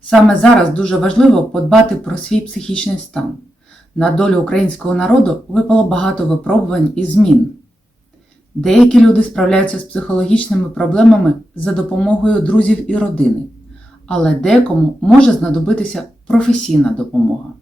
Саме зараз дуже важливо подбати про свій психічний стан. На долю українського народу випало багато випробувань і змін. Деякі люди справляються з психологічними проблемами за допомогою друзів і родини, але декому може знадобитися професійна допомога.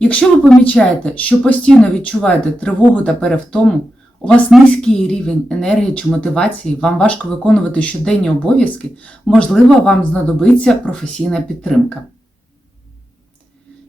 Якщо ви помічаєте, що постійно відчуваєте тривогу та перевтому, у вас низький рівень енергії чи мотивації, вам важко виконувати щоденні обов'язки, можливо, вам знадобиться професійна підтримка.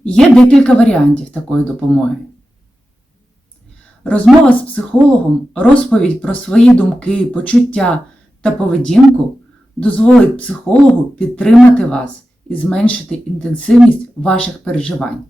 Є декілька варіантів такої допомоги. Розмова з психологом, розповідь про свої думки, почуття та поведінку дозволить психологу підтримати вас і зменшити інтенсивність ваших переживань.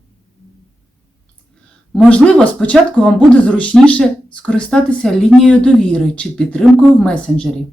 Можливо, спочатку вам буде зручніше скористатися лінією довіри чи підтримкою в месенджері.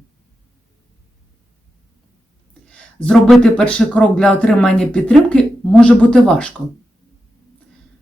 Зробити перший крок для отримання підтримки може бути важко.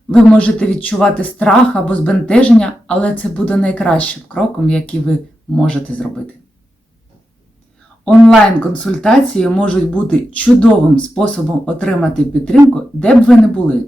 Ви можете відчувати страх або збентеження, але це буде найкращим кроком, який ви можете зробити. Онлайн-консультації можуть бути чудовим способом отримати підтримку, де б ви не були.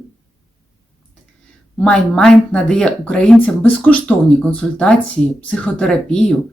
MindMind надає українцям безкоштовні консультації, психотерапію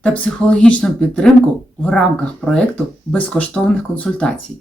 та психологічну підтримку в рамках проєкту безкоштовних консультацій.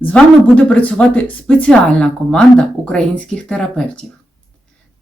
З вами буде працювати спеціальна команда українських терапевтів.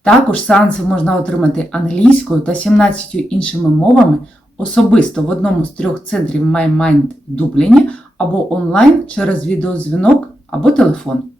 Також сеанси можна отримати англійською та 17 іншими мовами особисто в одному з трьох центрів MyMind в Дубліні або онлайн через відеозвінок або телефон.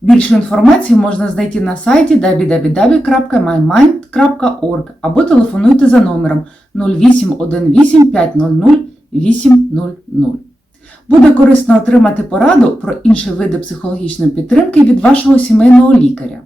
Більше інформації можна знайти на сайті www.mymind.org або телефонуйте за номером 0818 500 800. Буде корисно отримати пораду про інші види психологічної підтримки від вашого сімейного лікаря.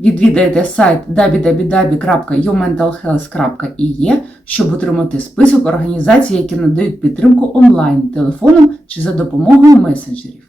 Відвідайте сайт www.yourmentalhealth.ie, щоб отримати список організацій, які надають підтримку онлайн, телефоном чи за допомогою месенджерів.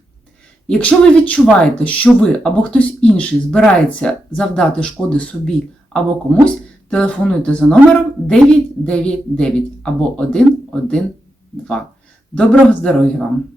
Якщо ви відчуваєте, що ви або хтось інший збирається завдати шкоди собі або комусь, телефонуйте за номером 999 або 112. Доброго здоров'я вам!